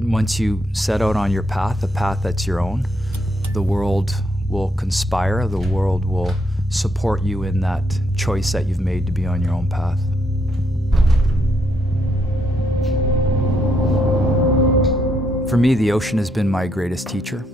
Once you set out on your path, a path that's your own, the world will conspire, the world will support you in that choice that you've made to be on your own path. For me, the ocean has been my greatest teacher.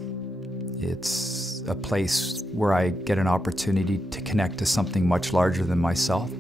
It's a place where I get an opportunity to connect to something much larger than myself.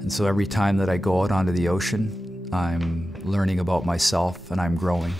And so every time that I go out onto the ocean, I'm learning about myself and I'm growing.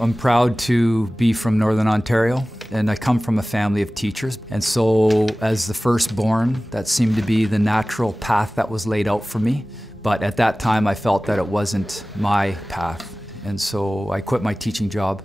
I'm proud to be from Northern Ontario and I come from a family of teachers. And so as the firstborn, that seemed to be the natural path that was laid out for me. But at that time, I felt that it wasn't my path. And so I quit my teaching job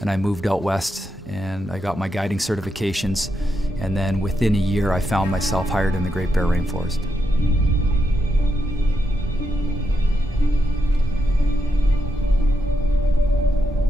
and I moved out west and I got my guiding certifications. And then within a year, I found myself hired in the Great Bear Rainforest.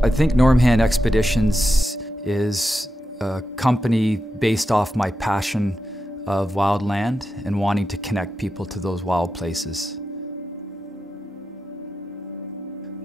I think Norm Hann Expeditions is a company based off my passion of wild land and wanting to connect people to those wild places.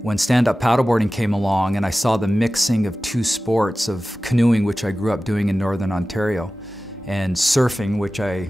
When stand-up paddleboarding came along and I saw the mixing of two sports of canoeing, which I grew up doing in Northern Ontario, and surfing, which I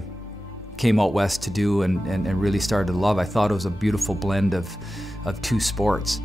came out west to do and, and, and really started to love, I thought it was a beautiful blend of, of two sports.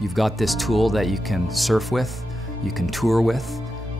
You've got this tool that you can surf with, you can tour with,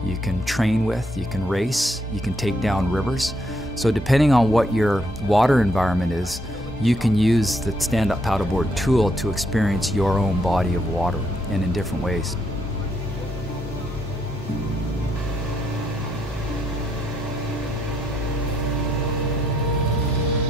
you can train with, you can race, you can take down rivers. So depending on what your water environment is, you can use the stand-up paddleboard tool to experience your own body of water and in different ways.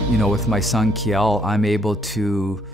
You know, with my son Kiel, I'm able to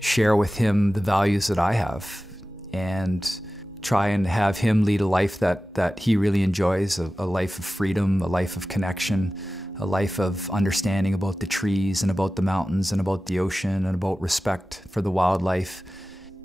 share with him the values that I have and try and have him lead a life that, that he really enjoys, a, a life of freedom, a life of connection, a life of understanding about the trees and about the mountains and about the ocean and about respect for the wildlife.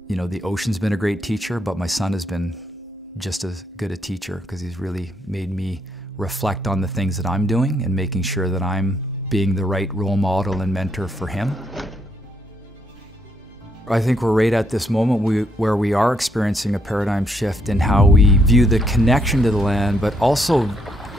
You know, the ocean's been a great teacher, but my son has been just as good a teacher because he's really made me reflect on the things that I'm doing and making sure that I'm being the right role model and mentor for him. I think we're right at this moment we, where we are experiencing a paradigm shift in how we view the connection to the land, but also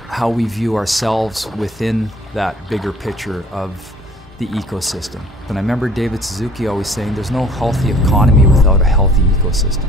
how we view ourselves within that bigger picture of the ecosystem. And I remember David Suzuki always saying there's no healthy economy without a healthy ecosystem.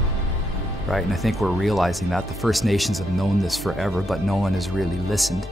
Right? And I think we're realizing that. The First Nations have known this forever, but no one has really listened.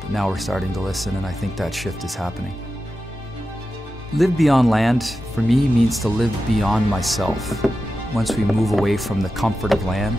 But now we're starting to listen, and I think that shift is happening. Live beyond land, for me, means to live beyond myself. Once we move away from the comfort of land,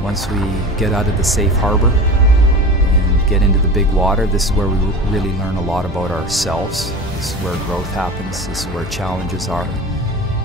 once we get out of the safe harbor, and get into the big water, this is where we really learn a lot about ourselves. This is where growth happens. This is where challenges are.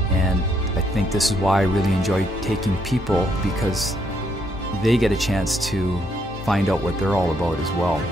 And I think this is why I really enjoy taking people because they get a chance to find out what they're all about as well.